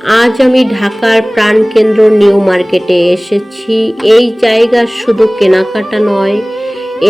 আজ আমি ঢাকার প্রাণকেন্দ্র নিউ মার্কেটে এসেছি। এই জায়গা শুধু কেনাকাটা নয়,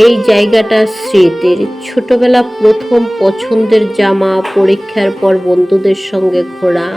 এই জায়গাটা স্মৃতির। ছোটবেলা প্রথম পছন্দের জামা, পরীক্ষার পর বন্ধুদের সঙ্গে ঘোরা,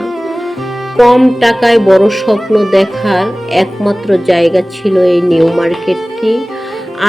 কম টাকায় বড় স্বপ্ন দেখার একমাত্র জায়গা ছিল এই নিউ মার্কেটটি।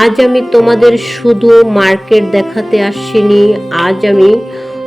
আজ আমি তোমাদের শুধু মার্কেট দেখাতে আসিনি, আজ আমি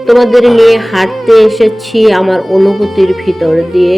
তোমাদের নিয়ে হাঁটতে এসেছি আমার অনুভূতির ভিতর দিয়ে।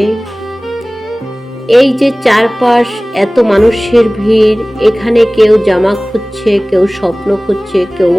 এই যে চারপাশ, এত মানুষের ভিড়, এখানে কেউ জামা খুঁজছে, কেউ স্বপ্ন খুঁজছে, কেউ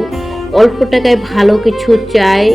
অল্প টাকায় ভালো কিছু চায়,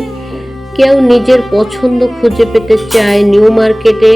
কেউ নিজের পছন্দ খুঁজে পেতে চায় নিউ মার্কেটে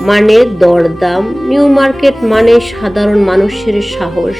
মানে দরদাম। নিউ মার্কেট মানে সাধারণ মানুষের সাহস।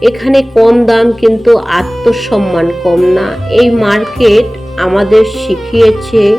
এখানে কম দাম কিন্তু আত্মসম্মান কম না। এই মার্কেট আমাদের শিখিয়েছে,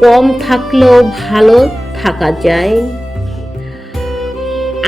কম থাকলেও ভালো থাকা যায়।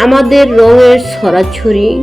আমাদের রঙের ছড়াছড়ি,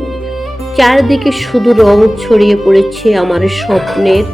চারদিকে শুধু রং ছড়িয়ে পড়েছে আমার স্বপ্নের।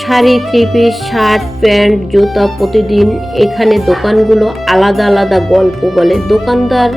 শাড়ি থ্রি শার্ট, প্যান্ট, জুতা প্রতিদিন এখানে দোকানগুলো আলাদা আলাদা গল্প বলে। দোকানদার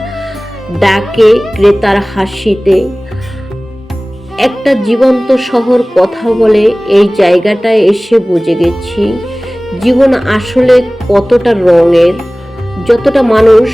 ডাকে, ক্রেতার হাসিতে। একটা জীবন্ত শহর কথা বলে এই জায়গাটায় এসে বুঝে গেছি। জীবন আসলে কতটা রঙের, যতটা মানুষ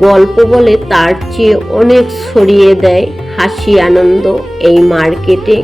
গল্প বলে তার চেয়ে অনেক ছড়িয়ে দেয় হাসি, আনন্দ এই মার্কেটে।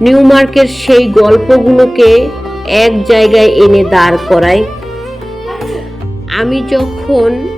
নিউ মার্কেট সেই গল্পগুলোকে এক জায়গায় এনে দাঁড় করায়। আমি যখন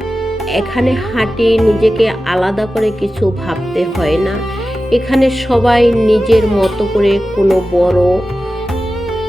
এখানে হাঁটি নিজেকে আলাদা করে কিছু ভাবতে হয় না। এখানে সবাই নিজের মতো করে কোনো বড়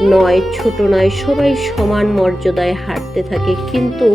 নয়, ছোট নয়, সবাই সমান মর্যাদায় হাঁটতে থাকে। কিন্তু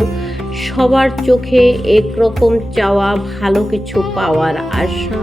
সবার চোখে একরকম চাওয়া, ভালো কিছু পাওয়ার আশা।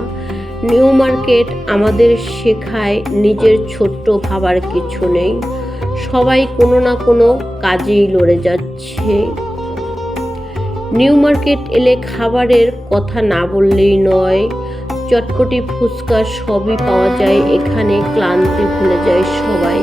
নিউ মার্কেট আমাদের শেখায় নিজের ছোট্ট ভাবার কিছু নেই। সবাই কোনো না কোনো কাজেই লড়ে যাচ্ছে। নিউ মার্কেট এলে খাবারের কথা না বললেই নয়। চটপটি ফুচকা সবই পাওয়া যায়, এখানে ক্লান্তি ভুলে যায় সবাই।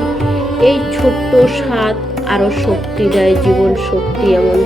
এই ছোট্ট স্বাদ আরও শক্তি দেয়, জীবন শক্তি এমন।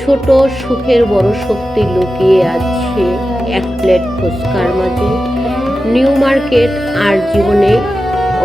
ছোট সুখের বড় শক্তি লুকিয়ে আছে এক প্লেট ফুচকার মাঝে। নিউ মার্কেট আর জীবনে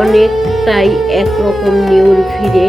অনেকটাই একরকম নিউর ভিড়ে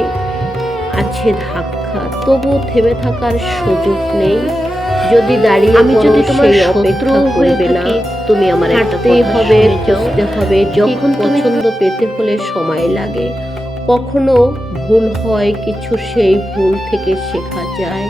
আছে ধাক্কা। তবু থেমে থাকার সুযোগ নেই। যদি দাঁড়িয়ে আমি যদি তোমার সেই শত্রু হয়ে থাকি, তুমি আমার হাঁটতেই হবে। খুঁজতে হবে যখন পছন্দ পেতে হলে সময় লাগে। কখনো ভুল হয় কিছু সেই ভুল থেকে শেখা যায়।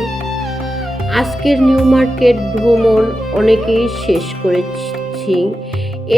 আজকের নিউ মার্কেট ভ্রমণ অনেকেই শেষ করেছি।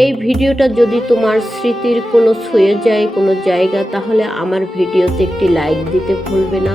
এই ভিডিওটা যদি তোমার স্মৃতির কোনো ছুঁয়ে যায় কোনো জায়গা তাহলে আমার ভিডিওতে একটি লাইক দিতে ভুলবে না।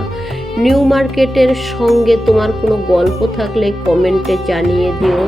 নিউ মার্কেটের সঙ্গে তোমার কোনো গল্প থাকলে কমেন্টে জানিয়ে দিও।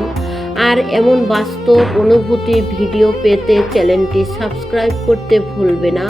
আর এমন বাস্তব অনুভূতি ভিডিও পেতে চ্যানেলটি সাবস্ক্রাইব করতে ভুলবে না।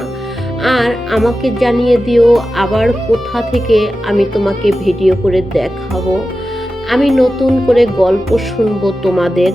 আর আমাকে জানিয়ে দিও আবার কোথা থেকে আমি তোমাকে ভিডিও করে দেখাবো। আমি নতুন করে গল্প শুনব তোমাদের।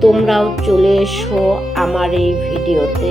তোমরাও চলে এসো আমার এই ভিডিওতে।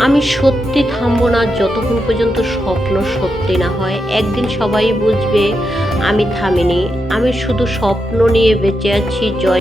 আমি সত্যি থামবো না, যতক্ষণ পর্যন্ত স্বপ্ন সত্যি না হয়। একদিন সবাই বুঝবে, আমি থামিনি। আমি শুধু স্বপ্ন নিয়ে বেঁচে আছি, জয়।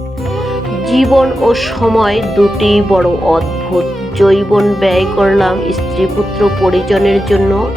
জীবন ও সময় দুটিই বড় অদ্ভুত। জৈবন ব্যয় করলাম স্ত্রী পুত্র পরিজনের জন্য।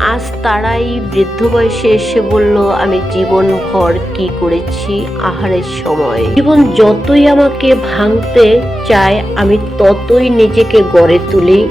আজ তারাই বৃদ্ধ বয়সে এসে বলল, আমি জীবন ভর কি করেছি? আহারের সময়। জীবন যতই আমাকে ভাঙতে চায়, আমি ততই নিজেকে গড়ে তুলি।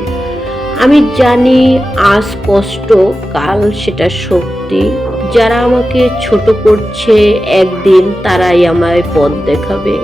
আমি জানি আজ কষ্ট, কাল সেটা শক্তি। যারা আমাকে ছোট করছে, একদিন তারাই আমায় পথ দেখাবে।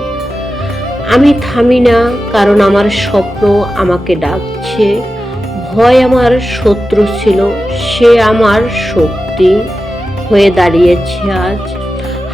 আমি থামি না, কারণ আমার স্বপ্ন আমাকে ডাকছে। ভয় আমার শত্রু ছিল, সে আমার শক্তি। হয়ে দাঁড়িয়েছে আজ।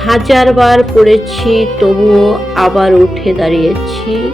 হাজারবার পড়েছি, তবুও আবার উঠে দাঁড়িয়েছি।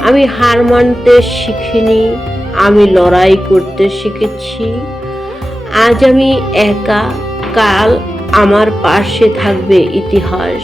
আমি হার মানতে শিখিনি আমি লড়াই করতে শিখেছি। আজ আমি একা, কাল আমার পাশে থাকবে ইতিহাস।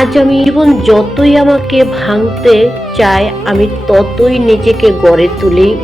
আজ আমি জীবন যতই আমাকে ভাঙতে চায়, আমি ততই নিজেকে গড়ে তুলি।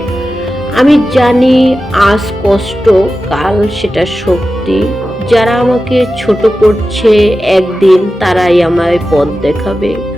আমি জানি আজ কষ্ট, কাল সেটা শক্তি। যারা আমাকে ছোট করছে, একদিন তারাই আমায় পথ দেখাবে।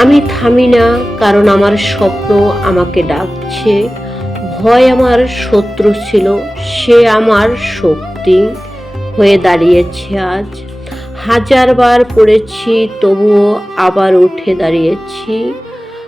আমি থামি না, কারণ আমার স্বপ্ন আমাকে ডাকছে। ভয় আমার শত্রু ছিল, সে আমার শক্তি হয়ে দাঁড়িয়েছে আজ। হাজারবার পড়েছি, তবুও আবার উঠে দাঁড়িয়েছি।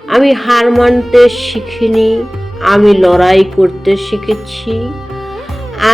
আমি হার মানতে শিখিনি, আমি লড়াই করতে শিখেছি।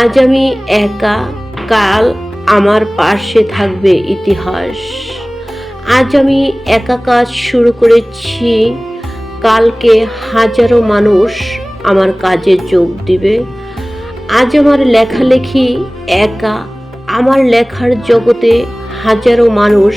আজ আমি একা, কাল আমার পাশে থাকবে ইতিহাস। আজ আমি একা কাজ শুরু করেছি। কালকে হাজারো মানুষ আমার কাজে যোগ দিবে। আজ আমার লেখালেখি একা। আমার লেখার জগতে হাজারো মানুষ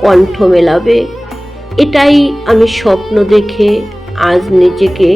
কণ্ঠ মেলাবে। এটাই আমি স্বপ্ন দেখে আজ নিজেকে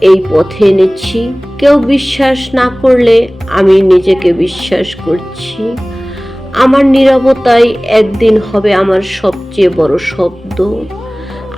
এই পথে এনেছি। কেউ বিশ্বাস না করলে আমি নিজেকে বিশ্বাস করছি। আমার নীরবতাই একদিন হবে আমার সবচেয়ে বড় শব্দ।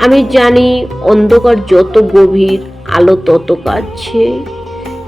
আমি জানি অন্ধকার যত গভীর, আলো তত কাছে।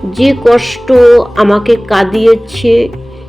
যে কষ্ট আমাকে কাঁদিয়েছে,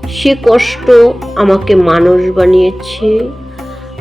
সে কষ্ট আমাকে মানুষ বানিয়েছে।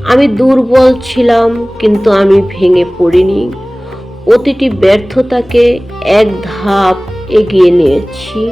আমি দুর্বল ছিলাম, কিন্তু আমি ভেঙে পড়িনি। প্রতিটি ব্যর্থতাকে এক ধাপ এগিয়ে নিয়েছি।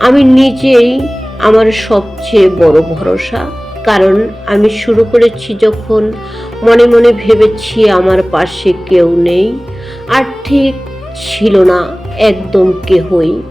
আমি নিজেই আমার সবচেয়ে বড় ভরসা। কারণ আমি শুরু করেছি যখন মনে মনে ভেবেছি আমার পাশে কেউ নেই, আর ঠিক ছিল না একদম কেহই।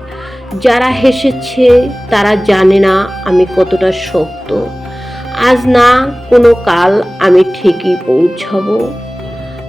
যারা হেসেছে তারা জানে না আমি কতটা শক্ত। আজ না কোনো কাল আমি ঠিকই পৌঁছাবো।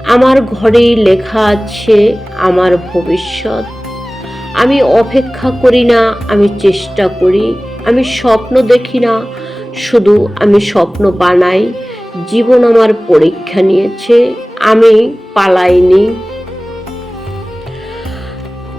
আমার ঘরেই লেখা আছে আমার ভবিষ্যৎ। আমি অপেক্ষা করি না, আমি চেষ্টা করি। আমি স্বপ্ন দেখি না। শুধু আমি স্বপ্ন বানাই। জীবন আমার পরীক্ষা নিয়েছে। আমি পালাইনি।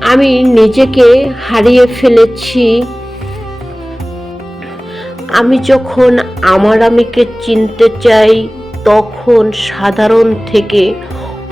আমি নিজেকে হারিয়ে ফেলেছি। আমি যখন আমার আমিকে চিনতে চাই, তখন সাধারণ থেকে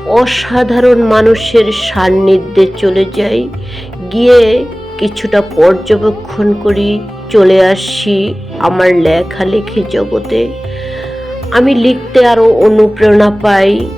অসাধারণ মানুষের সান্নিধ্যে চলে যাই। গিয়ে কিছুটা পর্যবেক্ষণ করি, চলে আসি আমার লেখালেখি জগতে। আমি লিখতে আরও অনুপ্রেরণা পাই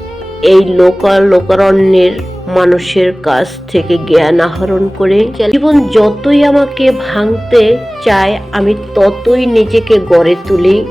এই লোকাল লোকারণ্যের মানুষের কাছ থেকে জ্ঞান আহরণ করে। জীবন যতই আমাকে ভাঙতে চায়, আমি ততই নিজেকে গড়ে তুলি।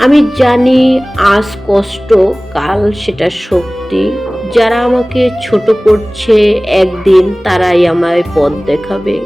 আমি জানি আজ কষ্ট, কাল সেটা শক্তি। যারা আমাকে ছোট করছে একদিন, তারাই আমায় পথ দেখাবে।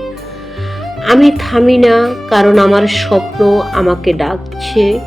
আমি থামি না, কারণ আমার স্বপ্ন আমাকে ডাকছে।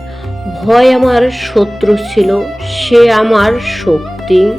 ভয় আমার শত্রু ছিল, সে আমার শক্তি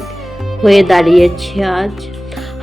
হয়ে দাঁড়িয়েছে আজ।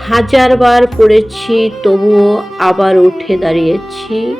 হাজারবার পড়েছি, তবুও আবার উঠে দাঁড়িয়েছি।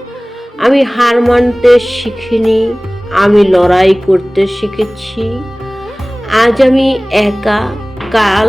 আমি হার মানতে শিখিনি, আমি লড়াই করতে শিখেছি। আজ আমি একা কাল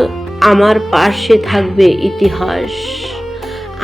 আমার পাশে থাকবে ইতিহাস।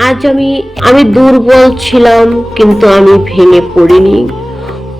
আজ আমি আমি দুর্বল ছিলাম, কিন্তু আমি ভেঙে পড়িনি।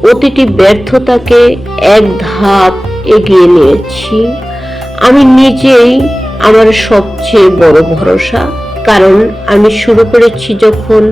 প্রতিটি ব্যর্থতাকে এক ধাপ এগিয়ে নিয়েছি। আমি নিজেই আমার সবচেয়ে বড় ভরসা, কারণ আমি শুরু করেছি যখন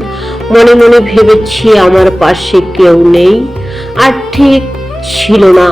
মনে মনে ভেবেছি আমার পাশে কেউ নেই, আর ঠিক ছিল না,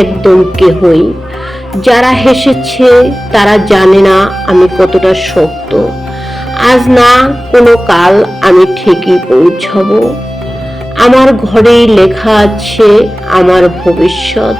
একদম কেহই যারা হেসেছে, তারা জানে না আমি কতটা শক্ত আজ না, কোনো কাল আমি ঠিকই পৌঁছাবো। আমার ঘরেই লেখা আছে, আমার ভবিষ্যৎ।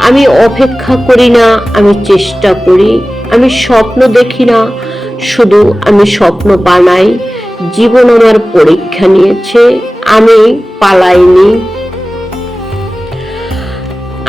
আমি অপেক্ষা করি না, আমি চেষ্টা করি। আমি স্বপ্ন দেখি না, শুধু আমি স্বপ্ন বানাই। জীবন আমার পরীক্ষা নিয়েছে, আমি পালাইনি।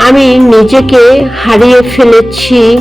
আমি নিজেকে হারিয়ে ফেলেছি।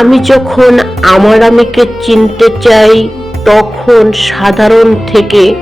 আমি যখন আমার আমিকে চিনতে চাই, তখন সাধারণ থেকে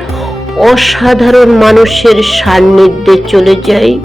অসাধারণ মানুষের সান্নিধ্যে চলে যাই।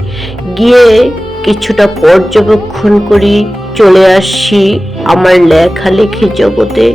গিয়ে কিছুটা পর্যবেক্ষণ করি, চলে আসি আমার লেখালেখি জগতে।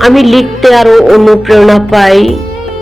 আমি লিখতে আরও অনুপ্রেরণা পাই।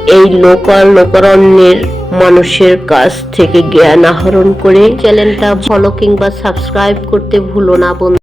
এই লোকাল লোকারণ্যের মানুষের কাছ থেকে জ্ঞান আহরণ করে চ্যানেলটা ফলো কিংবা সাবস্ক্রাইব করতে ভুলো না বন্ধু।